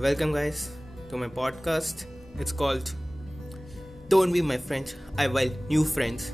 welcome, guys, to my podcast. It's called Don't Be My Friend, I Will New Friends.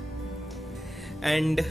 And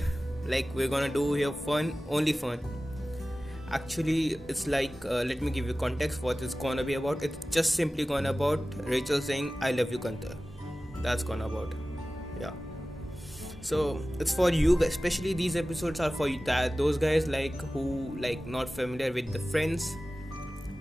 like, we're gonna do here fun, only fun. Actually, it's like, uh, let me give you context what it's gonna be about. It's just simply gonna about Rachel saying, I love you, Kanta. That's gonna about. Yeah so it's for you especially these episodes are for you that those guys like who like not familiar with the friends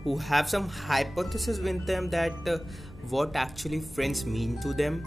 who have some hypothesis with them that uh, what actually friends mean to them.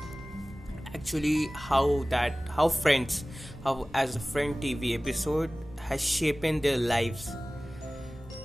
Actually how that how friends how as a friend tv episode has shaped their lives.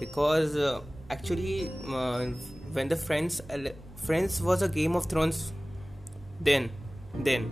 Because uh, actually uh, when the friends uh, friends was a game of thrones then then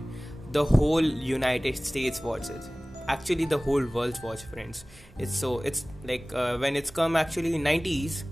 the whole united states watches. Actually the whole world watch friends. It's so it's like uh, when it's come actually in 90s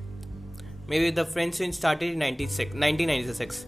maybe the Friends started in 96, 1996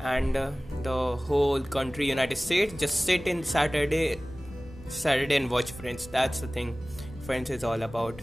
and uh, the whole country united states just sit in saturday saturday and watch friends. That's the thing friends is all about.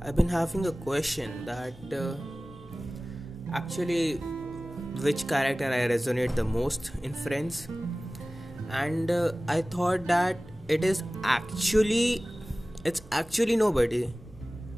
I've been having a question that uh, actually which character I resonate the most in Friends, and uh, I thought that it is actually it's actually nobody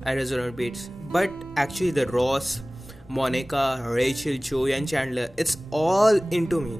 I resonate with, but actually the Ross, Monica, Rachel, Joey, and Chandler. It's all into me.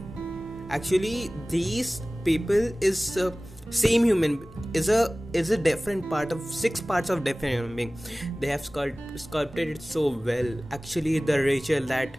Actually, these people is uh, same human is a is a different part of six parts of different human being. They have sculpt, sculpted it so well. Actually, the Rachel that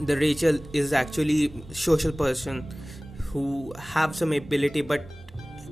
the Rachel is actually social person who have some ability but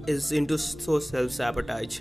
is into so self sabotage.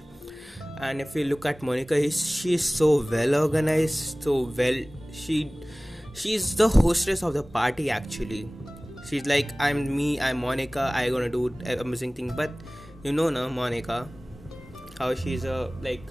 And if you look at Monica, she's so well organized, so well. She she's the hostess of the party actually. She's like, I'm me, I'm Monica. I gonna do amazing thing. But you know, now Monica, how she's a like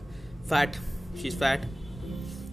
fat. She's fat,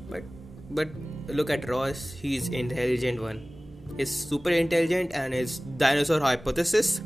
but but look at Ross. He's intelligent one is super intelligent and his dinosaur hypothesis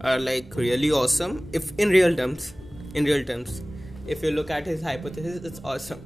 are like really awesome. If in real terms in real terms if you look at his hypothesis it's awesome.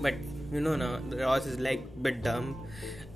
But you know now ross is like bit dumb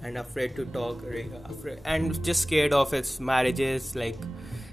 and afraid to talk afraid, and just scared of his marriages. Like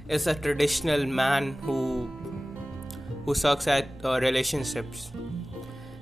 is a traditional man who who sucks at uh, relationships.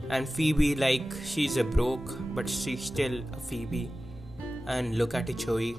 And phoebe like she's a broke but she's still a phoebe and look at Joey.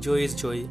Joey is Joey.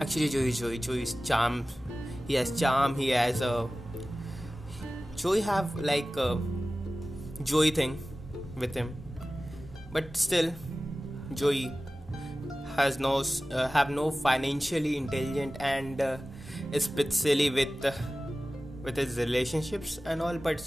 Actually, Joey is Joey. Joey is charm. He has charm. He has a. Joey have like a Joey thing with him, but still, Joey has no uh, have no financially intelligent and uh, is bit silly with uh, with his relationships and all, but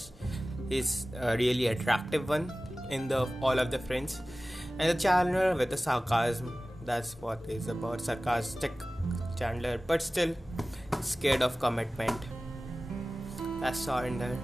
he's a really attractive one in the all of the friends and the Chandler with the sarcasm. That's what is about sarcastic Chandler, but still scared of commitment. That's all in there.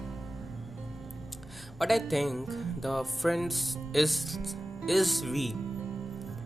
But I think the Friends is is we,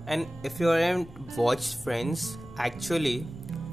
and if you haven't watched Friends, actually,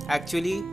actually,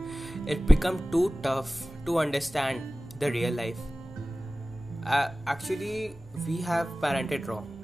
it become too tough to understand the real life. Uh, actually, we have parented wrong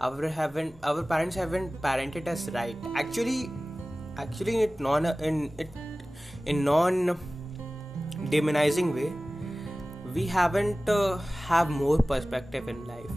our haven't our parents haven't parented us right. Actually actually it non in it in non demonizing way we haven't uh, have more perspective in life.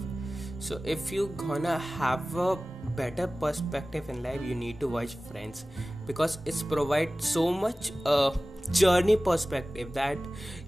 So if you gonna have a better perspective in life you need to watch friends. Because it's provide so much uh, journey perspective that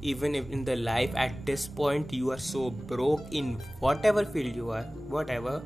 even if in the life at this point you are so broke in whatever field you are whatever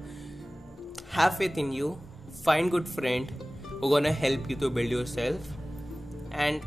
have faith in you find good friend who gonna help you to build yourself and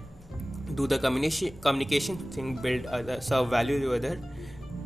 do the communication communication thing build other serve value to other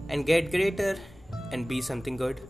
and get greater and be something good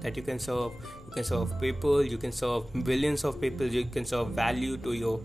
that you can serve. You can serve people you can serve billions of people you can serve value to your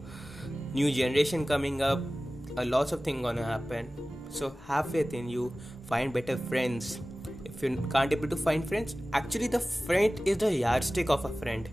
new generation coming up. A lots of things gonna happen so have faith in you. Find better friends. If you can't able to find friends actually the friend is the yardstick of a friend.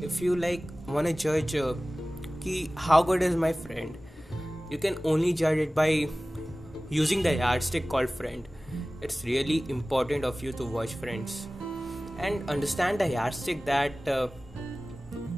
If you like want to judge uh, ki how good is my friend you can only judge it by using the yardstick called friend. It's really important of you to watch friends. And understand the yardstick that uh,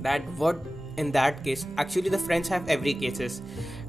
that what in that case actually the friends have every cases.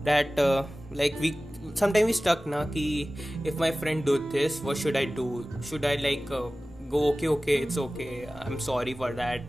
That uh, like we sometimes we stuck na ki if my friend do this what should i do? Should i like uh, go okay okay it's okay i'm sorry for that.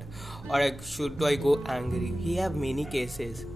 Or should do i go angry? He have many cases.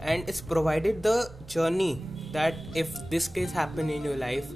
And it's provided the journey that if this case happen in your life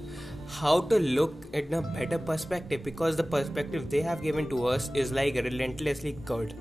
how to look in a better perspective. Because the perspective they have given to us is like relentlessly good.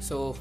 So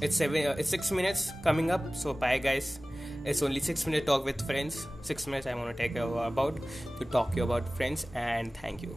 it's seven uh, it's six minutes coming up. So bye guys it's only six minute talk with friends. Six minutes i want to take about to talk you about friends and thank you